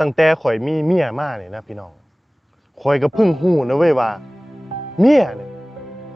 ตั้งแต่ข่อยมีเมียมาเนี่ยนะพี่น้องข่อยก็เพิ่งฮู้นะเว้ยว่า เมียเนี่ย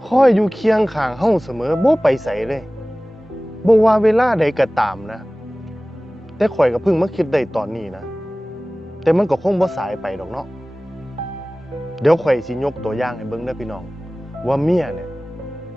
คอยอยู่เคียงข้างเฮาเสมอบ่ไปไสเลยบ่ว่าเวลาใดก็ตามนะ แต่ข่อยก็เพิ่งมาคิดได้ตอนนี้นะ แต่มันก็คงบ่สายไปดอกเนาะเดี๋ยวข่อยสิยกตัวอย่างให้เบิ่งเด้อพี่น้อง ว่าเมียเนี่ย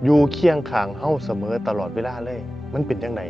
อยู่เคียงข้างเฮาเสมอตลอดเวลาเลย มันเป็นจังได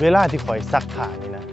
เวลาที่ข่อยซักผ้านี่นะ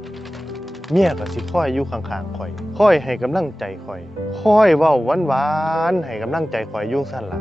เมียก็สิคอยอยู่ข้างๆข่อยคอยให้กำลังใจข่อยคอยเว้าหวานๆให้กำลังใจข่อยอยู่ซั่นล่ะ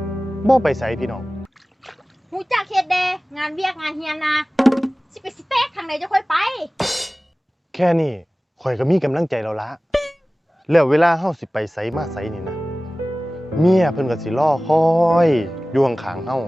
บ่ไปไสพี่น้องหูจักเฮ็ดเดงานเวียกงานเฮียนนะสิไปสิเต๊กทางไหนจะค่อยไป แค่นี้ข่อยก็มีกำลังใจแล้วละแล้วเวลาเฮาสิไปไสมาไสนี่นะเมียเพิ่นก็สิรอคอยอยู่ข้างๆเฮา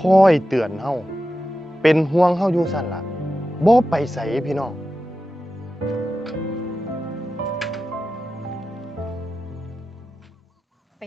คอยเตือนเฮาเป็นห่วงเฮาอยู่ซั่นล่ะบ่ไปไสพี่น้อง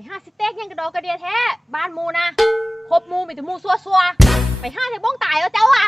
ห้าสิเต๊กยังกระโดดกระเดียแท้ บ้านมูนะครบมูมีแต่มูซัวซัวไปห้าเทบ้องตายแล้วเจ้าอะ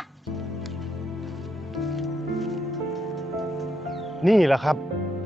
นี่แหละครับ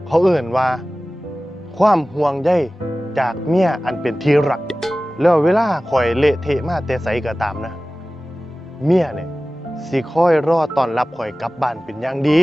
เขาเอื่นว่า ความห่วงใยจากเมียอันเป็นที่รัก แล้วเวลาคอยเละเทะมาแต่ใสก็ตามนะ เมียเนี่ยสิคอยรอตอนรับคอยกลับบ้านเป็นอย่างดี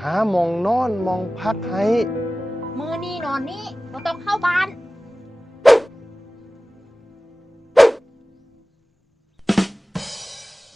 หามองนอนมองพักให้ นี่นอนนี่เราต้องเข้าบ้าน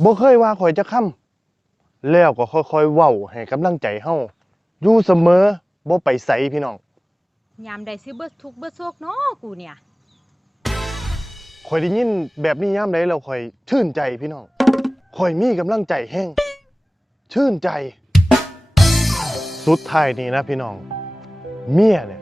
บ่เคยว่าคอยจะค้ำแล้วก็ค่อยๆเว้าให้กำลังใจเฮาอยู่เสมอบ่ไปใสพี่น้อง ยามใดซื้อเบิดทุกข์เบิดโศกเนาะกูเนี่ยคอยได้ยินแบบนี้ยามใดแล้วคอยชื่นใจพี่น้องคอยมีกำลังใจแห้งชื่นใจ สุดท้ายนี้นะพี่น้อง เมียเนี่ย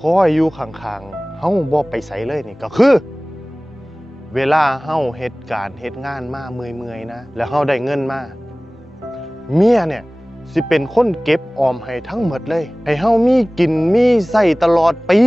คอยอยู่ข้างๆเฮาบ่ไปไสเลยนี่ก็คือ เวลาเฮาเฮ็ดการเฮ็ดงานมาเมื่อยๆนะ แล้วเฮาได้เงินมาเมียเนี่ยสิเป็นคนเก็บออมให้ทั้งหมดเลย ให้เฮามีกินมีใส่ตลอดปี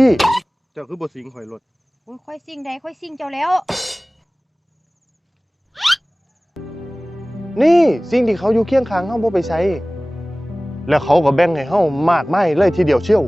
เจ้าคือบ่สิงข่อยรถโอ้ยค่อยสิ่งใดค่อยสิ่งเจ้าแล้ว นี่สิ่งที่เขาอยู่เคียงข้างเฮาบ่ไปใช้แล้วเขาก็แบ่งให้เฮามากมายเลยทีเดียวเชียว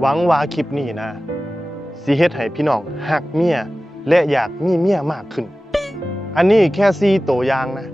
หวังว่าคลิปนี้นะสิเฮ็ดให้พี่น้องหักเมียและอยากมีเมียมากขึ้น อันนี้แค่ซีตัวอย่างนะ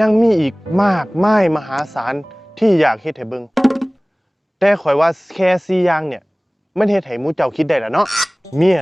ยังมีอีกมากมายมหาศาลที่อยากเฮ็ดให้เบิงแต่ข่อยว่าแค่สี่อย่างเนี่ยมันเฮ็ดให้หมูเจ้าคิดได้แล้วเนาะเมีย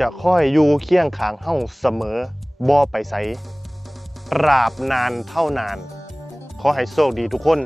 จะคอยอยู่เคียงข้างเฮาเสมอบ่ไปไส ตราบนานเท่านาน ขอให้โชคดีทุกคน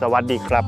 สวัสดีครับ